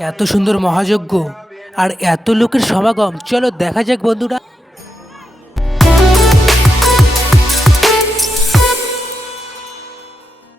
এত সুন্দর মহাযজ্ঞ আর এত লোকের সমাগম। চলো দেখা যাক বন্ধুরা।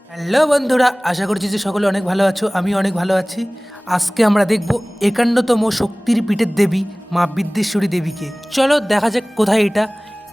হ্যালো বন্ধুরা, আশা করছি যে সকলে অনেক ভালো আছো আমি অনেক ভালো আছি। আজকে আমরা দেখব একান্নতম শক্তির পীঠের দেবী, মা বিদ্যেশ্বরী দেবীকে। চলো দেখা যাক কোথায় এটা।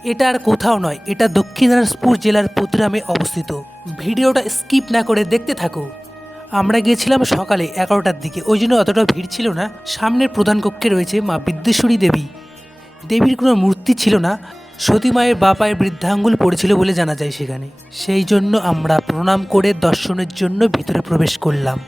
এটা আর কোথাও নয়, এটা দক্ষিণ দিনাজপুর জেলার পুতরামে অবস্থিত। ভিডিওটা স্কিপ না করে দেখতে থাকো। আমরা গিয়েছিলাম সকালে এগারোটার দিকে। ওই জন্য অতটা ভিড় ছিল না। সামনের প্রধান কক্ষে রয়েছে মা বিদ্যেশ্বরী দেবী। দেবীর কোনো মূর্তি ছিল না। সতী মায়ের বা পায়ের বৃদ্ধাঙ্গুল পড়েছিল বলে জানা যায় সেখানে। সেই জন্য আমরা প্রণাম করে দর্শনের জন্য ভিতরে প্রবেশ করলাম।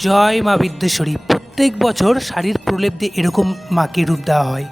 জয় মা বিদ্যেশ্বরী। প্রত্যেক বছর শাড়ির প্রলেপ দিয়ে এরকম মাকে রূপ দেওয়া হয়।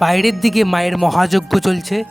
বাইরের দিকে মায়ের মহাযজ্ঞ চলছে।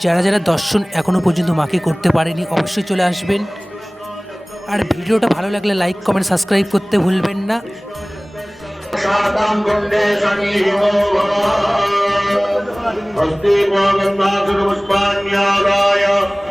যারা যারা দর্শন এখনও পর্যন্ত মাকে করতে পারেনি অবশ্যই চলে আসবেন। আর ভিডিওটা ভালো লাগলে লাইক কমেন্ট সাবস্ক্রাইব করতে ভুলবেন না शातां कुण्डे समीहो हस्ति पुष्पाण्यागाय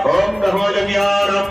ॐ नमो जज्ञानं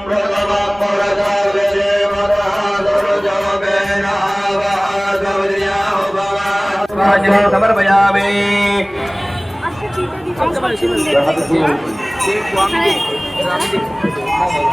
समर्पयामि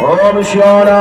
ॐ श्योणा